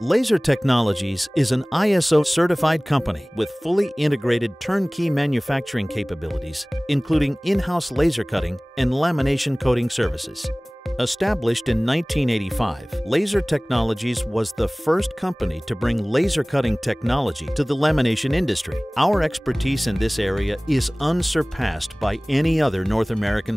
Laser Technologies is an ISO certified company with fully integrated turnkey manufacturing capabilities, including in-house laser cutting and lamination coating services. Established in 1985, Laser Technologies was the first company to bring laser cutting technology to the lamination industry. Our expertise in this area is unsurpassed by any other North American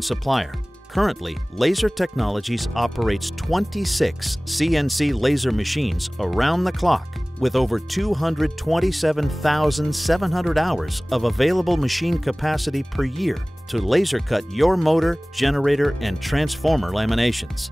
supplier. Currently, Laser Technologies operates 26 CNC laser machines around the clock with over 227,700 hours of available machine capacity per year to laser cut your motor, generator, and transformer laminations.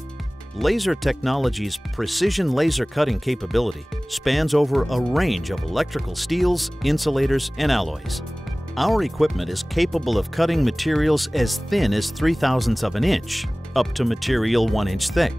Laser Technologies' precision laser cutting capability spans over a range of electrical steels, insulators, and alloys. Our equipment is capable of cutting materials as thin as 3 thousandths of an inch up to material 1 inch thick.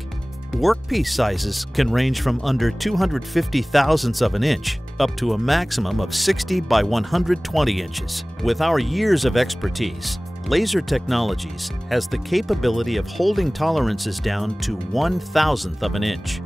Workpiece sizes can range from under 250 thousandths of an inch up to a maximum of 60 by 120 inches. With our years of expertise, Laser Technologies has the capability of holding tolerances down to 1 thousandth of an inch.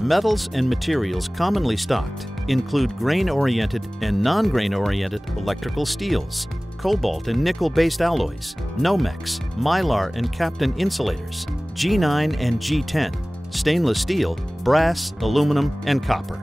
Metals and materials commonly stocked include grain-oriented and non-grain-oriented electrical steels, cobalt and nickel-based alloys, Nomex, Mylar and Kapton insulators, G9 and G10, stainless steel, brass, aluminum, and copper.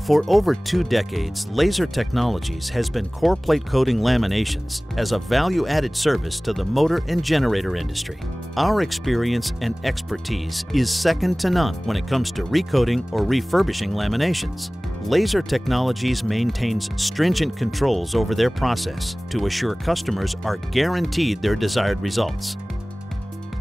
For over two decades, Laser Technologies has been core plate coating laminations as a value-added service to the motor and generator industry. Our experience and expertise is second to none when it comes to recoating or refurbishing laminations. Laser Technologies maintains stringent controls over their process to assure customers are guaranteed their desired results.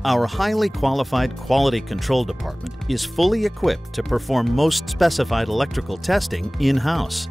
Our highly qualified quality control department is fully equipped to perform most specified electrical testing in-house.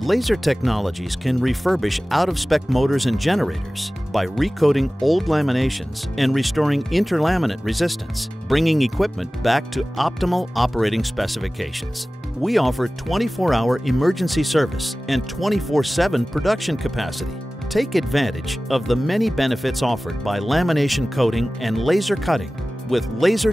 Laser Technologies can refurbish out-of-spec motors and generators by recoating old laminations and restoring interlaminate resistance, bringing equipment back to optimal operating specifications we offer 24-hour emergency service and 24-7 production capacity. Take advantage of the many benefits offered by lamination coating and laser cutting with Laser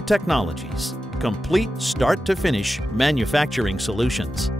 Technologies, complete start-to-finish manufacturing solutions.